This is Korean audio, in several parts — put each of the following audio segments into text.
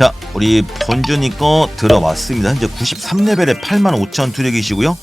자, 우리 본준이 거 들어왔습니다. 현재 93레벨에 85,000 투력이시고요.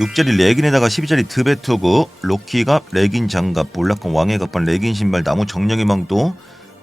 6짜리 레긴에다가 12짜리 드베토그, 로키갑, 레긴 장갑, 볼락건 왕의 갑반, 레긴 신발, 나무 정령의 망토,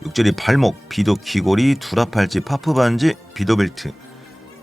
6짜리 발목, 비도 귀걸이, 두라 팔찌, 파프 반지, 비도 벨트.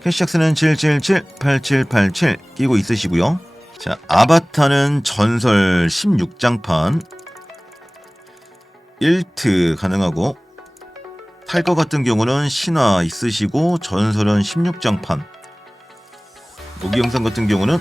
캐시악스는 777, 8787 끼고 있으시고요. 자, 아바타는 전설 16장판 1트 가능하고 탈 것 같은 경우는 신화 있으시고 전설은 16장판. 무기 영상 같은 경우는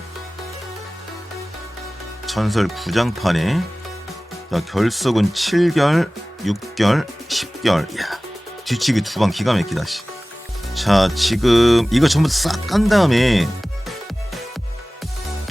전설 9장판에 자, 결석은 7결, 6결, 10결. 야 뒤치기 두 방 기가 막히다 씨. 자 지금 이거 전부 싹 깐 다음에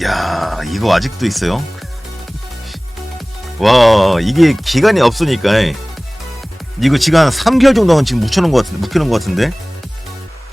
야 이거 아직도 있어요? 와 이게 기간이 없으니까 이거 지금 한 3개월 정도는 지금 묻혀놓은 것 같은데 묵혀놓은 것 같은데?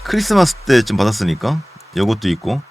크리스마스 때쯤 받았으니까 요것도 있고.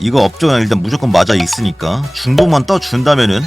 이거 업종은 일단 무조건 맞아 있으니까 중복만 떠 준다면은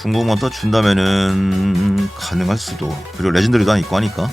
중복만 떠 준다면은 가능할 수도. 그리고 레전드리도 하나 있고 하니까.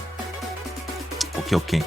오케이 오케이.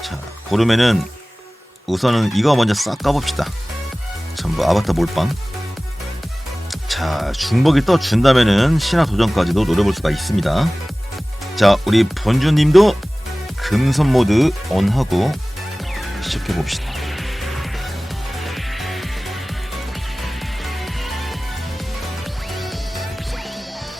자 고르면은 우선은 이거 먼저 싹 까봅시다. 전부 아바타 몰빵 자 중복이 떠 준다면은 신화 도전까지도 노려볼 수가 있습니다. 자 우리 본주님도 금선 모드 온하고 시작해 봅시다.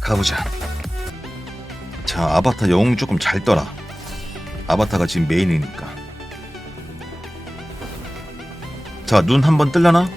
가보자. 자 아바타 영웅 조금 잘 떠라. 아바타가 지금 메인이니까 자 눈 한 번 뜰려나?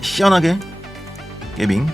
시원하게. 깨빙.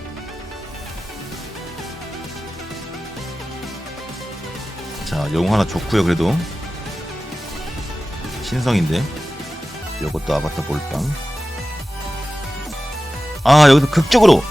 자 영웅 하나 좋고요 그래도. 신성인데. 요것도 아바타 볼빵. 아 여기서 극적으로.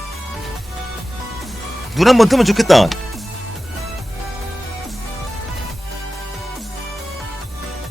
눈 한 번 뜨면 좋겠다.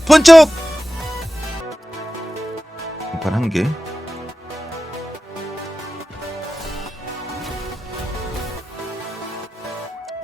번쩍! 공판 한 개.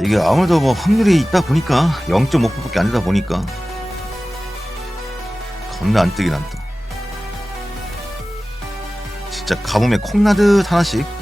이게 아무래도 뭐 확률이 있다 보니까 0.5%밖에 안 되다 보니까 겁나 안 뜨긴 안 떠. 진짜 가뭄에 콩나듯 하나씩.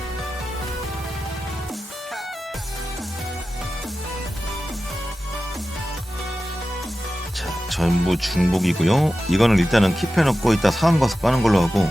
전부 중복이고요. 이거는 일단은 킵해놓고 이따 상한 가서 까는 걸로 하고.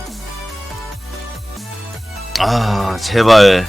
아, 제발.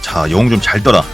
자, 영웅 좀 잘 떠라.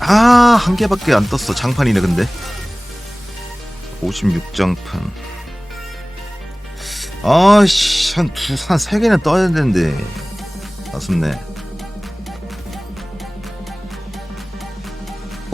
아, 한 개밖에 안 떴어. 장판이네, 근데. 56장판. 아씨, 한 두, 한 세 개는 떠야 되는데. 아쉽네.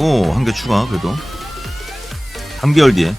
오, 한 개 추가, 그래도. 3개월 뒤에.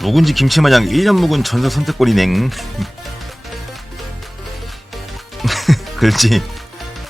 묵은지 김치 마냥 1년 묵은 전설 선택권이 냉. 그렇지.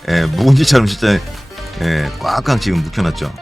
예, 묵은지처럼 진짜, 예, 꽉꽉 지금 묵혀놨죠.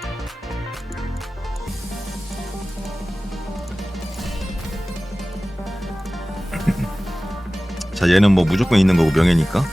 자, 얘는 뭐 무조건 있는 거고, 명예니까.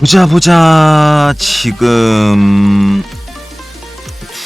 보자, 보자. 지금,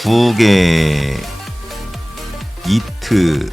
두 개, 이트,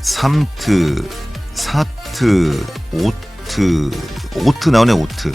삼트, 사트, 오트, 오트 나오네, 오트.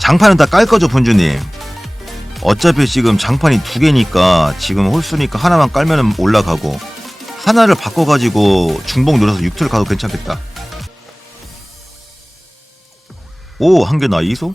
장판은 다 깔 거죠, 본주님. 어차피 지금 장판이 두 개니까 지금 홀수니까 하나만 깔면은 올라가고 하나를 바꿔가지고 중복 눌러서 육트를 가도 괜찮겠다. 오, 한 개 나이소?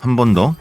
한 번 더.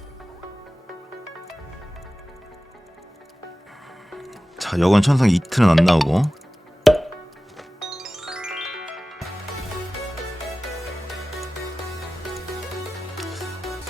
자, 여건 천상 이트는 안 나오고.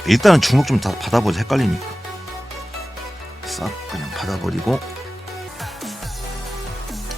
일단은 주목 좀다 받아보자 헷갈리니까 싹 그냥 받아버리고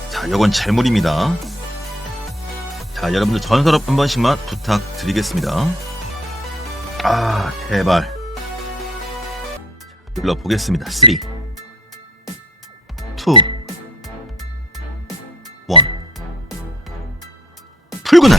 자 이건 재물입니다 자 여러분들 전설업 한 번씩만 부탁드리겠습니다. 아 제발. 눌러보겠습니다. 3 2 원. 풀그날.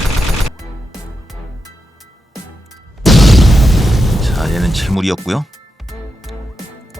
자 얘는 재물이었고요.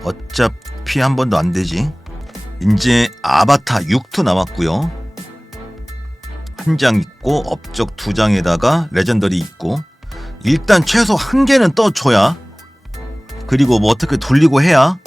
어차피 한 번도 안 되지. 이제 아바타 6투 남았고요 한 장 있고 업적 두 장에다가 레전더리 있고 일단 최소 한 개는 떠줘야 그리고 뭐 어떻게 돌리고 해야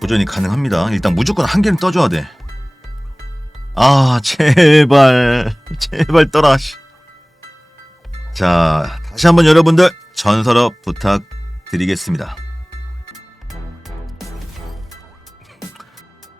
도전이 가능합니다. 일단 무조건 한 개는 떠줘야 돼. 아 제발 제발 떠라. 씨. 자 다시 한번 여러분들 전설업 부탁드리겠습니다.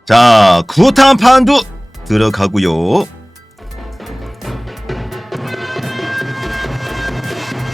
자 구호탄 판두 들어가고요.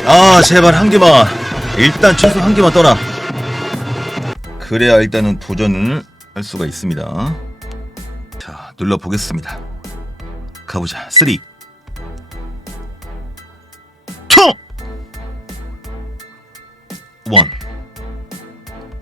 아 제발 한 개만 일단 최소 한 개만 떠라. 그래야 일단은 도전을 할 수가 있습니다. 자, 눌러 보겠습니다. 가보자. 3 2 1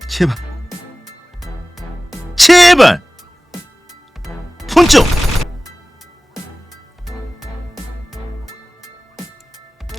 제발 제발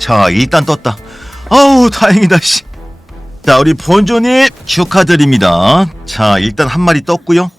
자 일단 떴다 아우 다행이다 씨 자, 우리 본조님 축하드립니다. 자, 일단 한 마리 떴고요.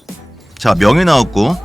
자, 명예 나왔고.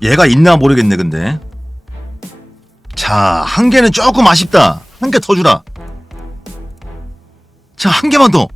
얘가 있나 모르겠네, 근데. 자, 한 개는 조금 아쉽다. 한 개 더 주라. 자, 한 개만 더.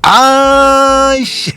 아이씨.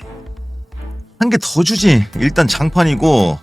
한 개 더 주지. 일단 장판이고.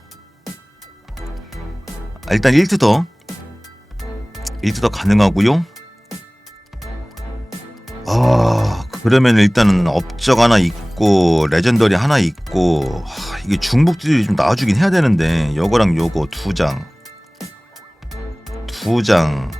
아, 일단 1트 더. 1트 더 가능하고요. 아 그러면 일단은 업적 하나 있고 레전더리 하나 있고 하, 이게 중복들이 좀 나와주긴 해야 되는데 요거랑 요거 두 장, 두 장,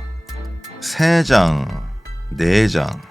세 장, 네 장.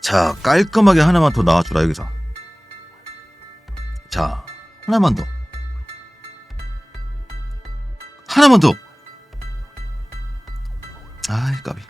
자 깔끔하게 하나만 더 나와주라 여기서. 자 하나만 더. 하나만 더. 아이 까비.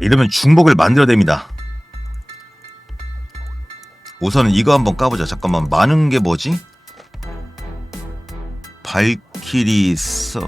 이러면 중복을 만들어야 됩니다. 우선은 이거 한번 까보자. 잠깐만 많은 게 뭐지? 발키리 썸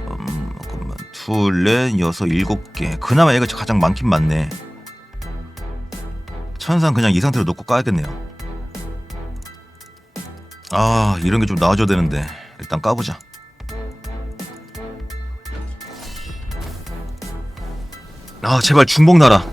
잠깐만 둘넷 여섯 일곱 개. 그나마 얘가 가장 많긴 많네. 천상 그냥 이 상태로 놓고 까야겠네요. 아 이런 게 좀 나와줘야 되는데 일단 까보자. 아 제발 중복 나라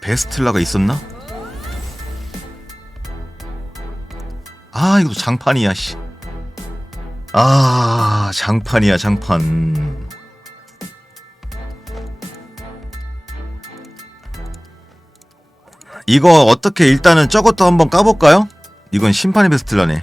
베스틀라가 있었나? 아 이것도 장판이야 씨. 아 장판이야 장판 이거 어떻게 일단은 저것도 한번 까볼까요? 이건 심판의 베스틀라네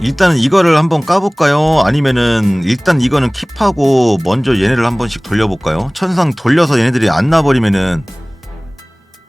일단은 이거를 한번 까볼까요? 아니면은 일단 이거는 킵하고 먼저 얘네를 한 번씩 돌려볼까요? 천상 돌려서 얘네들이 안 나버리면은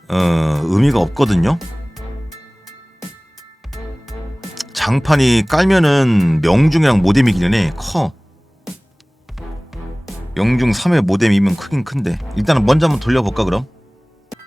어 의미가 없거든요. 장판이 깔면은 명중이랑 모뎀이기는 해 커. 명중 3회 모뎀이면 크긴 큰데 일단은 먼저 한번 돌려볼까 그럼?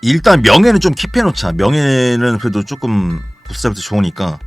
일단 명예는 좀 킵해놓자. 명예는 그래도 조금 부스잡부터 좋으니까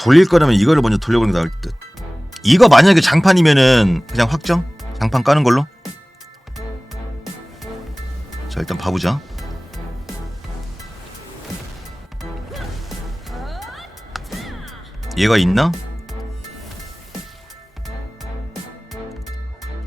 돌릴 거라면 이거를 먼저 돌려보는 게 나을 듯. 이거 만약에 장판이면은 그냥 확정? 장판 까는 걸로? 자 일단 봐보자. 얘가 있나?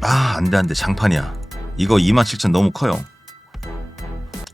아 안돼 안돼 장판이야. 이거 27,000 너무 커요.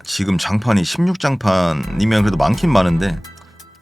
지금 장판이 16장판이면 그래도 많긴 많은데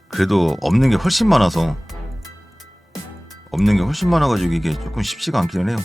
그래도 없는 게 훨씬 많아서 없는 게 훨씬 많아가지고 이게 조금 쉽지가 않기는 해요.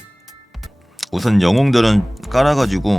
우선 영웅들은 깔아가지고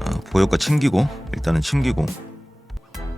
어, 보역과 챙기고 일단은 챙기고.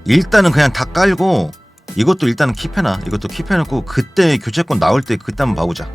일단은 그냥 다 깔고 이것도 일단은 킵해놔. 이것도 킵해놓고 그때 교체권 나올 때 그때 한번 봐보자.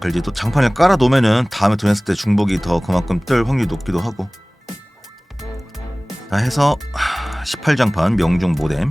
그리고 또 장판을 깔아놓으면은 다음에 돈 했을 때 중복이 더 그만큼 뜰 확률이 높기도 하고. 자 해서 18장판 명중 모뎀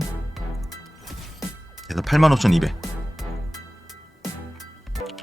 그래서 85,200.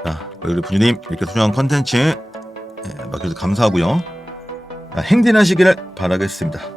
자, 우리 부주님 이렇게 소중한 컨텐츠 예, 맡겨서 감사하고요. 아, 행진하시기를 바라겠습니다.